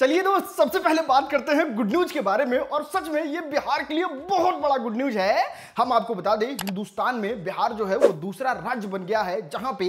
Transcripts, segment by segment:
चलिए दोस्त, सबसे पहले बात करते हैं गुड न्यूज़ के बारे में और सच में ये बिहार के लिए बहुत बड़ा गुड न्यूज़ है। हम आपको बता दें, हिंदुस्तान में बिहार जो है वो दूसरा राज्य बन गया है, जहाँ पे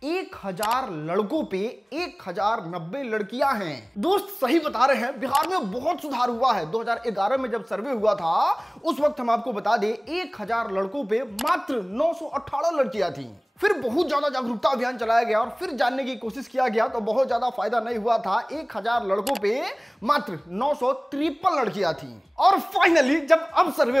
एक हज़ार लड़कों पे एक हज़ार नब्बे लड़कियाँ हैं। दोस्त, सही बता रहे हैं, बिहार में बहुत सुधार हुआ है। 2011 में जब सर्वे हुआ था, उस वक्त हम आपको बता दें, एक हज़ार लड़कों पे मात्र 918 लड़कियाँ थी। फिर बहुत ज़्यादा जागरूकता अभियान चलाया गया और फिर जानने की कोशिश किया गया तो बहुत ज़्यादा फ़ायदा नहीं हुआ था। एक हज़ार लड़कों पे मात्र नौ सौ तिरपन लड़कियाँ थी। और फाइनली जब अब सर्वे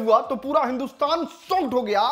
हुआ तो पूरा हिंदुस्तान सॉक्ड हो गया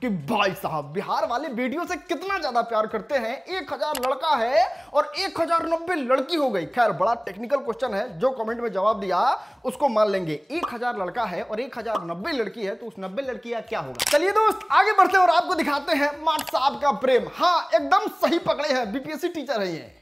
कि भाई साहब, बिहार वाले बेटियों से कितना ज़्यादा प्यार करते हैं। एक हज़ार लड़का है और एक हज़ार नब्बे लड़की हो गई। खैर, बड़ा टेक्निकल क्वेश्चन है, जो कमेंट में जवाब दिया, उसको मान लेंगे। एक हज़ार लड़का है और एक हज़ार नब्बे लड़की है तो उस नब्बे लड़की का क्या होगा? चलिए दोस्त, आगे बढ़ते और आपको दिखाते हैं माट साहब प्रेम। हाँ एकदम सही पकड़े हैं। बीपीएससी टीचर है ये।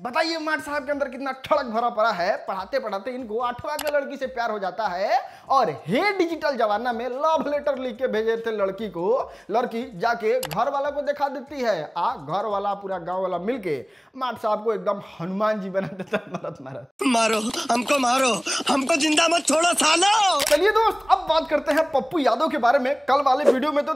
बताइए माट साहब के अंदर कितना ठड़क भरा पड़ा है। पढ़ाते पढ़ाते इनको आठवा के लड़की से प्यार हो जाता है। और हे डिजिटल जमाना में लव लेटर लिख के भेजे थे लड़की को। लड़की जाके घर वाला को दिखा देती है। आ घर वाला पूरा गाँव वाला मिलके माट साहब को एकदम हनुमान जी बना देता है मरत मरत मारो हमको मारो। हमको ज़िंदा मत छोड़ो सालो। चलिए दोस्त अब बात करते हैं पप्पू यादव के बारे में। कल वाले वीडियो में तो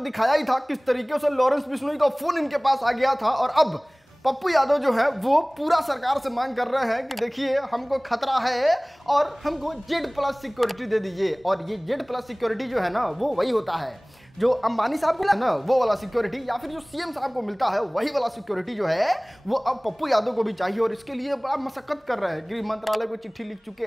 दिखाया ही था किस तरीके से लॉरेंस बिश्नोई का फ़ोन इनके पास आ गया था और अब पप्पू यादव जो है, वो पूरा सरकार से मांग कर रहे हैं कि देखिए, हमको खतरा है और हमको जेड प्लस सिक्योरिटी दे दीजिए। और ये जेड प्लस सिक्योरिटी जो है ना, वो वही होता है। जो अंबानी साहब को ना, वो वाला सिक्योरिटी, या फिर जो सीएम साहब को मिलता है, वही वाला सिक्योरिटी जो है, वो अब पप्पू यादव को भी चाहिए। और इसके लिए बड़ा मशक्कत कर रहे हैं। गृह मंत्रालय को चिट्ठी लिख चुके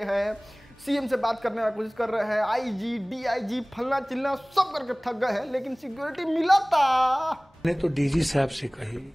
हैं। सीएम से बात करने का कोशिश कर रहे हैं। आईजी डीआईजी फलना चिल्ला सब करके थक गए हैं लेकिन सिक्योरिटी मिला था। मैंने तो डीजी साहब से कही।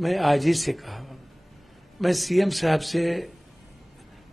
मैं आजी से कहा। मैं सीएम साहब से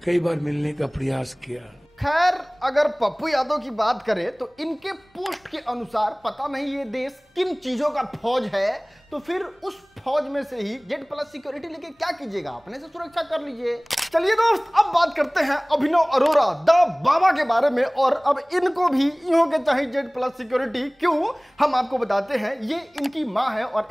कई बार मिलने का प्रयास किया। खैर अगर पप्पू यादव की बात करें तो इनके पोस्ट के अनुसार पता नहीं ये देश किन चीज़ों का फौज है तो फिर उस फौज में से ही जेड प्लस सिक्योरिटी लेके क्या कीजिएगा? अपने से सुरक्षा कर लीजिए। चलिए दोस्त, अब बात करते हैं अभिनव अरोरा, द बाबा के बारे में। और अब इनको भी इहो के चाहिए जेड प्लस सिक्योरिटी क्यों? हम आपको बताते हैं, ये इनकी माँ है और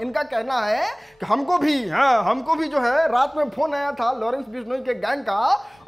इनका कहना है कि हमको भी हाँ हमको भी जो है, रात में फ़ोन आया था लॉरेंस बिश्नोई के गैंग का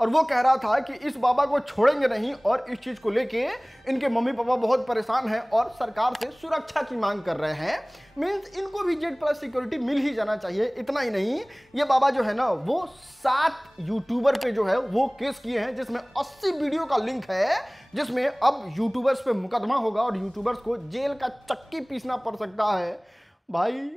और वो कह रहा था कि इस बाबा को छोड़ेंगे नहीं और इस चीज़ को लेके इनके मम्मी पापा बहुत परेशान हैं और सरकार से सुरक्षा की मांग कर रहे हैं। मीन्स इनको भी जेड प्लस सिक्योरिटी मिल ही जाना चाहिए, इतना ही नहीं। ये बाबा जो है ना, वो सात यूट्यूबर पे जो है, वो केस किए हैं, जिसमें 80 वीडियो का लिंक है, जिसमें अब यूट्यूबर्स पे मुकदमा होगा और यूट्यूबर्स को जेल का चक्की पीसना पड़ सकता है। भाई,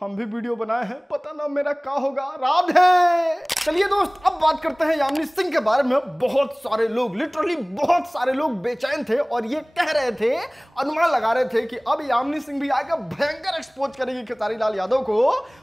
हम भी वीडियो बनाए हैं, पता ना मेरा क्या होगा। राधे! चलिए दोस्त, अब बात करते हैं यामिनी सिंह के बारे में। बहुत सारे लोग लिटरली बहुत सारे लोग बेचैन थे और ये कह रहे थे, अनुमान लगा रहे थे कि अब यामिनी सिंह भी आकर भयंकर एक्सपोज करेगी खेसारी लाल यादव को।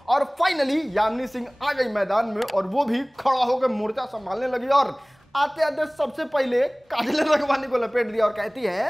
और फाइनली यामिनी सिंह आ गई मैदान में और वो भी खड़ा होकर मोर्चा संभालने लगी और आते आते सबसे पहले काजल रखवानी को लपेट दिया और कहती है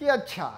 कि अच्छा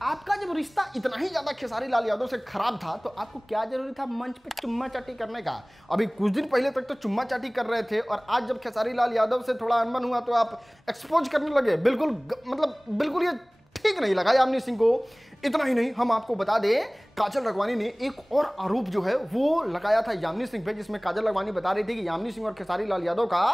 आपका जब रिश्ता इतना ही ज़्यादा खेसारी लाल यादव से खराब था तो आपको क्या ज़रूरी था मंच पे चुम्मा चाटी करने का? अभी कुछ दिन पहले तक तो चुम्मा चाटी कर रहे थे, और आज जब खेसारी लाल यादव से थोड़ा अनबन हुआ तो आप एक्सपोज करने लगे। बिल्कुल मतलब बिल्कुल ये ठीक नहीं लगा यामिनी सिंह को। इतना ही नहीं, हम आपको बता दें, काजल रगवानी ने एक और आरोप जो है, वो लगाया था यामिनी सिंह पे, जिसमें काजल रगवानी बता रही थी कि यामिनी सिंह और खेसारी लाल यादव का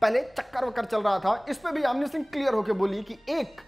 पहले चक्कर वक्कर चल रहा था। इस पे भी यामिनी सिंह क्लियर होकर बोली कि एक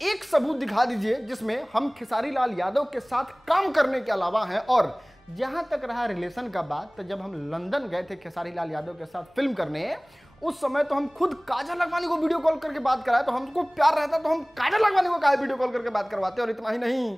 एक सबूत दिखा दीजिए, जिसमें हम खेसारी लाल यादव के साथ काम करने के अलावा हैं और जहाँ तक रहा रिलेशन का बात तो जब हम लंदन गए थे खेसारी लाल यादव के साथ फ़िल्म करने, उस समय तो हम खुद काजल लगवानी को वीडियो कॉल करके बात कराए तो हमको प्यार रहता तो हम काजल लगवानी को कहा वीडियो कॉल करके बात करवाते, और इतना ही नहीं।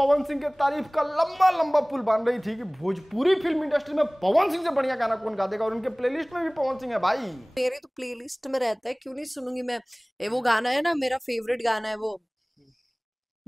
पवन सिंह के तारीफ़ का लंबा लंबा पुल बाँध रही थी कि भोजपुरी फ़िल्म इंडस्ट्री में पवन सिंह से बढ़िया गाना कौन गा देगा और उनके प्लेलिस्ट में भी पवन सिंह है भाई। मेरे तो प्लेलिस्ट में रहता है, क्यों नहीं सुनूँगी मैं? ए वो गाना है ना, मेरा फेवरेट गाना है वो।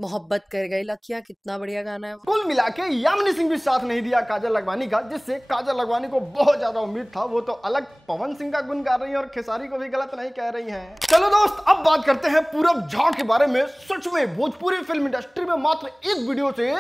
मोहब्बत कर गई लकिया कितना बढ़िया गाना है कुल मिला के यामिनी सिंह भी साथ नहीं दिया काजल लगवानी का, जिससे काजल लगवानी को बहुत ज़्यादा उम्मीद था। वो तो अलग पवन सिंह का गुण गा रही है और खेसारी को भी गलत नहीं कह रही है। चलो दोस्त, अब बात करते हैं पूरब झा के बारे में। सच में भोजपुरी फ़िल्म इंडस्ट्री में मात्र एक वीडियो से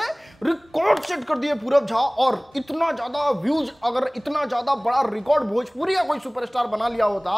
रिकॉर्ड सेट कर दिए पूरब झा और इतना ज़्यादा व्यूज़ अगर इतना ज़्यादा बड़ा रिकॉर्ड भोजपुरी का कोई सुपरस्टार बना लिया होता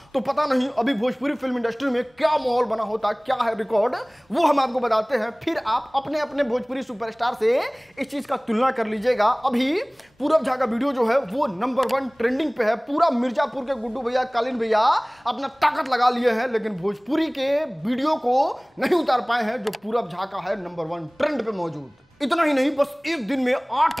तो पता नहीं अभी भोजपुरी फ़िल्म इंडस्ट्री में क्या माहौल बना होता, क्या है रिकॉर्ड वो हम आपको बताते हैं। फिर आप अपने अपने भोजपुरी सुपरस्टार से इस चीज़ का तुलना कर लीजिएगा। अभी पूरब झा का वीडियो जो है, वो नंबर वन ट्रेंडिंग पे है। पूरा मिर्जापुर के गुड्डू भैया, कालीन भैया अपना ताकत लगा लिए हैं, लेकिन भोजपुरी के वीडियो को नहीं उतार पाए हैं, जो पूरब झा का है नंबर वन ट्रेंड पे मौजूद। इतना ही नहीं बस एक दिन में आठ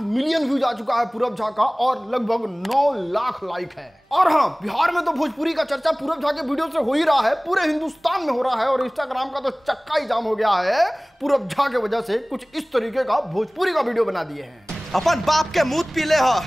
मिलियन व्यूज़ आ चुका है पूरब झा का और लगभग नौ लाख लाइक है। और हाँ बिहार में तो भोजपुरी का चर्चा पूरब झा के वीडियो से हो ही रहा है पूरे हिंदुस्तान में हो रहा है और इंस्टाग्राम का तो चक्का ही जाम हो गया है। पूरब झा के वजह से कुछ इस तरीके का भोजपुरी का वीडियो बना दिए हैं। अपन बाप के मुँह पीले ह।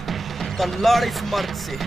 तो लड़ इस मर्द से।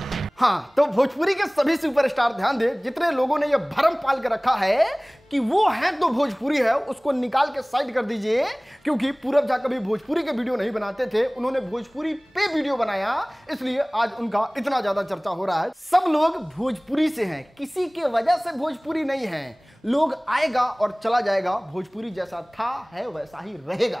हाँ तो भोजपुरी के सभी सुपरस्टार ध्यान दे जितने लोगों ने यह भरम पाल के रखा है कि वो है तो भोजपुरी है, उसको निकाल के साइड कर दीजिए, क्योंकि पूरब झा कभी भोजपुरी के वीडियो नहीं बनाते थे, उन्होंने भोजपुरी पे वीडियो बनाया, इसलिए आज उनका इतना ज़्यादा चर्चा हो रहा है। सब लोग भोजपुरी से हैं, किसी के वजह से भोजपुरी नहीं है। लोग आएगा और चला जाएगा, भोजपुरी जैसा था, है, वैसा ही रहेगा।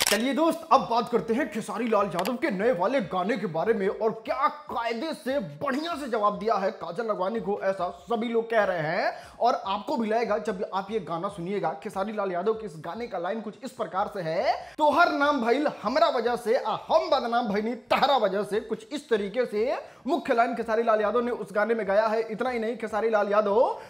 चलिए दोस्त, अब बात करते हैं खेसारी लाल यादव के नए वाले गाने के बारे में और क्या कायदे से बढ़िया से जवाब दिया है काजल लगवानी को, ऐसा सभी लोग कह रहे हैं। और आपको भी लगेगा, जब आप ये गाना सुनिएगा, खेसारी लाल यादव के इस गाने का लाइन कुछ इस प्रकार से है तोहर नाम भइल हमारा वजह से हम बदनाम भइनी तहरा वजह से, कुछ इस तरीके से मुख्य लाइन खेसारी लाल यादव ने उस गाने में गाया है। इतना ही नहीं, खेसारी लाल यादव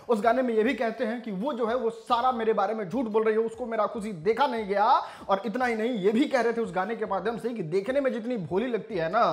उस गाने में यह भी कहते हैं कि वो जो है वो सारा मेरे बारे में झूठ बोल रही है, उसको मेरा खुशी देखा नहीं गया। और इतना ही नहीं, ये भी कह रहे थे उस गाने के माध्यम से कि देखने में जितनी भोली लगती है ना,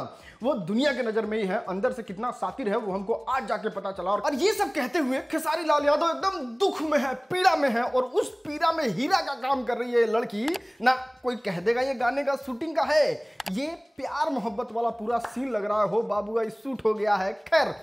वो दुनिया के नज़र में ही है, अंदर से कितना सातिर है वो हमको आज जाके पता चला। और ये सब कहते हुए खेसारी लाल यादव एकदम दुख में है, पीड़ा में है, और उस पीड़ा में हीरा का काम कर रही है लड़की। ना, कोई कह देगा ये गाने का शूटिंग का है? ये प्यार मोहब्बत वाला पूरा सीन लग रहा हो, बाबू का शूट हो गया है। खैर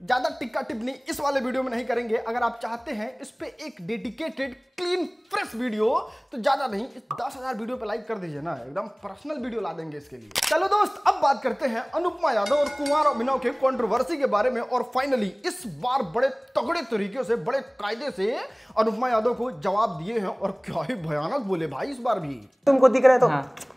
ज़्यादा टिक्का टिप्पणी इस वाले वीडियो में नहीं करेंगे। अगर आप चाहते हैं इस पे एक डेडिकेटेड क्लीन फ्रेश वीडियो तो ज़्यादा नहीं इस दस हज़ार वीडियो पे लाइक कर दीजिए ना। एकदम पर्सनल वीडियो ला देंगे इसके लिए। चलो दोस्त अब बात करते हैं अनुपमा यादव और कुमार अभिनव के कंट्रोवर्सी के बारे में और फाइनली इस बार बड़े तगड़े तरीके से बड़े कायदे से अनुपमा यादव को जवाब दिए हैं और क्या ही भयानक बोले भाई इस बार भी। तुमको दिख रहा है तो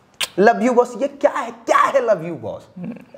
लव यू बॉस ये क्या है? क्या है लव यू बॉस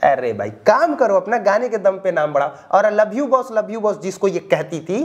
अरे भाई काम करो अपना गाने के दम पे नाम बढ़ाओ। और love you boss love you boss जिसको ये कहती थी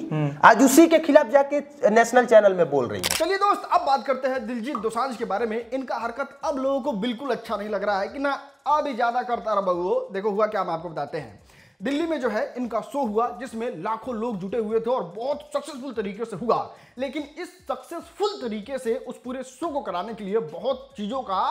आज उसी के खिलाफ जाके नेशनल चैनल में बोल रही है। चलिए दोस्त अब बात करते हैं दिलजीत दोसांझ के बारे में। इनका हरकत अब लोगों को बिल्कुल अच्छा नहीं लग रहा है कि ना अभी ज़्यादा करता रहा बबू देखो हुआ क्या हम आपको बताते हैं। दिल्ली में जो है इनका शो हुआ जिसमें लाखों लोग जुटे हुए थे और बहुत सक्सेसफुल तरीके से हुआ। लेकिन इस सक्सेसफुल तरीके से उस पूरे शो को कराने के लिए बहुत चीज़ों का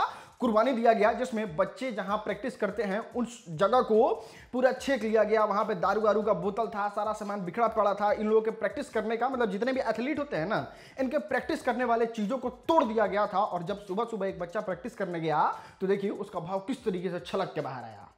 कुर्बानी दिया गया, जिसमें बच्चे जहाँ प्रैक्टिस करते हैं उस जगह को पूरा छेक लिया गया। वहाँ पे दारू वारू का बोतल था, सारा सामान बिखरा पड़ा था। इन लोगों के प्रैक्टिस करने का मतलब जितने भी एथलीट होते हैं ना, इनके प्रैक्टिस करने वाले चीज़ों को तोड़ दिया गया था। और जब सुबह सुबह एक बच्चा प्रैक्टिस करने गया तो देखिए उसका भाव किस तरीके से छलक के बाहर आया।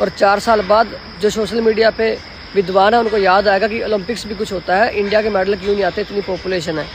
और चार साल बाद जो सोशल मीडिया पे विद्वान है, उनको याद आएगा कि ओलंपिक्स भी कुछ होता है। इंडिया के मेडल क्यों नहीं आते? इतनी पॉपुलेशन है।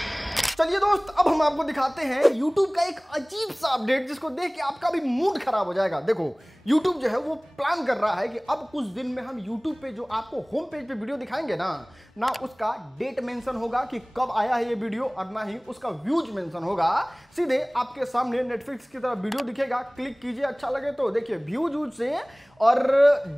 चलिए दोस्त, अब हम आपको दिखाते हैं YouTube का एक अजीब सा अपडेट जिसको देख के आपका भी मूड खराब हो जाएगा। देखो YouTube जो है वो प्लान कर रहा है कि अब कुछ दिन में हम YouTube पे जो आपको होम पेज पे वीडियो दिखाएँगे ना ना उसका डेट मेंशन होगा कि कब आया है ये वीडियो और ना ही उसका व्यूज़ मेंशन होगा। सीधे आपके सामने नेटफ्लिक्स की तरह वीडियो दिखेगा क्लिक कीजिए अच्छा लगे तो देखिए व्यूज़ व्यूज़ से और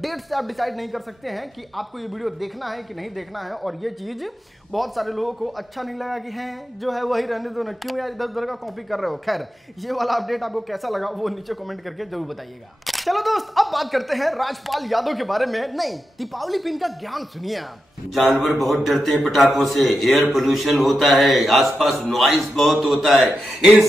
डेट से आप डिसाइड नहीं कर सकते हैं कि आपको ये वीडियो देखना है कि नहीं देखना है और ये चीज़ बहुत सारे लोगों को अच्छा नहीं लगा कि हैं, जो है वही रहने दो ना, क्यों यार इधर उधर का कॉपी कर रहे हो? खैर, ये वाला अपडेट आपको कैसा लगा वो नीचे कमेंट करके ज़रूर बताइएगा। चलो दोस्त अब बात करते हैं राजपाल यादव के बारे में। नहीं दीपावली पिन का ज्ञान सुनिए आप। जानवर बहुत डरते हैं पटाखों से। एयर पोल्यूशन होता है आसपास नॉइस बहुत होता है। इन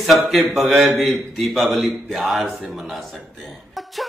सब के बगैर भी दीपावली प्यार से मना सकते हैं। अच्छा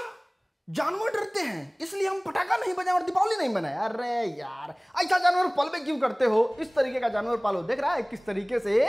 जानवर डरते हैं इसलिए हम पटाखा नहीं बजाए और दीपावली नहीं बनाए अरे यार ऐसा जानवर पलबे क्यों करते हो? इस तरीके का जानवर पालो। देख रहा है किस तरीके से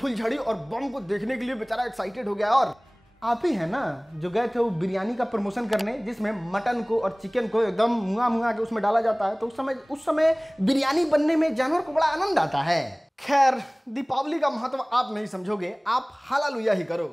फुलझड़ी और बम को देखने के लिए बेचारा एक्साइटेड हो गया और आप ही है ना, जो गए थे वो बिरयानी का प्रमोशन करने, जिसमें मटन को और चिकन को एकदम मुआ मुआ के उसमें डाला जाता है तो उस समय उस समय बिरयानी बनने में जानवर को बड़ा आनंद आता है। खैर दीपावली का महत्व आप नहीं समझोगे आप हालालुया ही करो।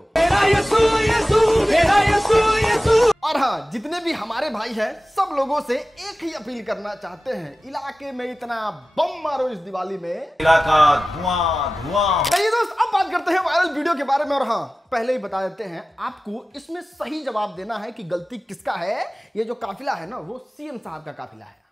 और हाँ जितने भी हमारे भाई हैं सब लोगों से एक ही अपील करना चाहते हैं इलाके में इतना बम मारो इस दिवाली में। इलाका धुआँ धुआँ चलिए दोस्त अब बात करते हैं वायरल वीडियो के बारे में और हाँ पहले ही बता देते हैं आपको इसमें सही जवाब देना है कि गलती किसका है? ये जो काफिला है ना वो सीएम साहब का काफिला है।